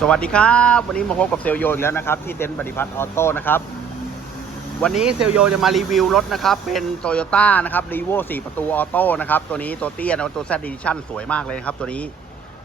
สวัสดีครับ วันนี้มาพบกับเซลโยอีกแล้วนะครับ ที่เต็นท์ปฏิพัฒน์ออโต้นะครับ วันนี้เซลโยจะมารีวิวรถนะครับ เป็นโตโยต้านะครับรีโว4ประตูออโต้นะครับ ตัวนี้ตัวเตี้ยนะตัวแซดดิชั่นสวยมากเลยนะครับ ตัวนี้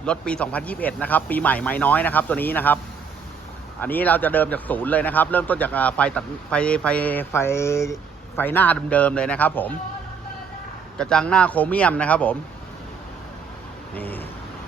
รถปี 2021 นะครับ ปีใหม่ไม่น้อยนะครับ ตัวนี้นะครับ อันนี้เราจะเดิมจากศูนย์เลยนะครับ เริ่มต้นจากไฟตัดไฟไฟไฟไฟหน้าเดิมๆเลยนะครับ ผม กระจังหน้าโครเมียมนะครับ ผมนี่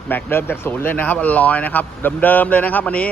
แม็กเดิมจากศูนย์เลยนะครับอลลอยนะครับ เดิมๆเลยนะครับอันนี้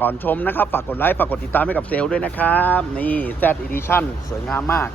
ก่อนชมนะครับ ฝากกดไลค์ ฝากกดติดตามให้กับเซลล์ด้วยนะครับ นี่ Z Edition สวยงามมาก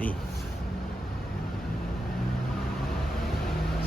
นี่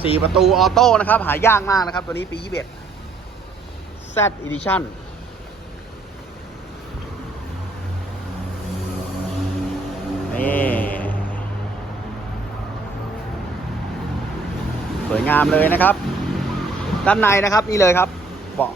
สี่ประตูออโต้นะครับ หายากมากนะครับ ตัวนี้ปี21 Z Edition นี่ สวยงามเลยนะครับ ด้านในนะครับนี่เลยครับเบาะ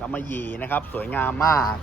กำมะหยี่นะครับ สวยงามมาก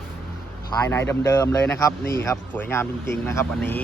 ภายในเดิมๆเลยนะครับ นี่ครับ สวยงามจริง ๆ นะครับ อันนี้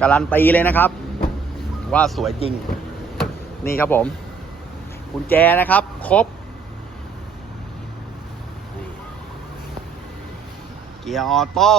การันตีเลยนะครับ ว่าสวยจริง นี่ครับผมกุญแจนะครับ ครบเกียร์ออโต้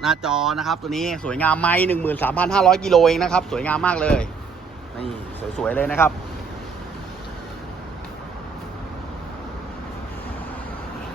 หน้าจอนะครับ ตัวนี้สวยงามไหมหนึ่งหมื่นสามพันห้าร้อยกิโลเองนะครับ สวยงามมากเลย นี่สวย ๆ เลยนะครับ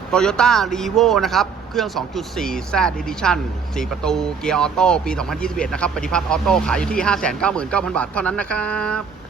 โตโยต้ารีโวนะครับ เครื่อง 2.4 Z Edition 4 ประตู เกียร์ออโต้ ปี 2021 นะครับ ปฏิพัฒน์ออโต้ ขายอยู่ที่ 599,000 บาท เท่านั้นนะครับ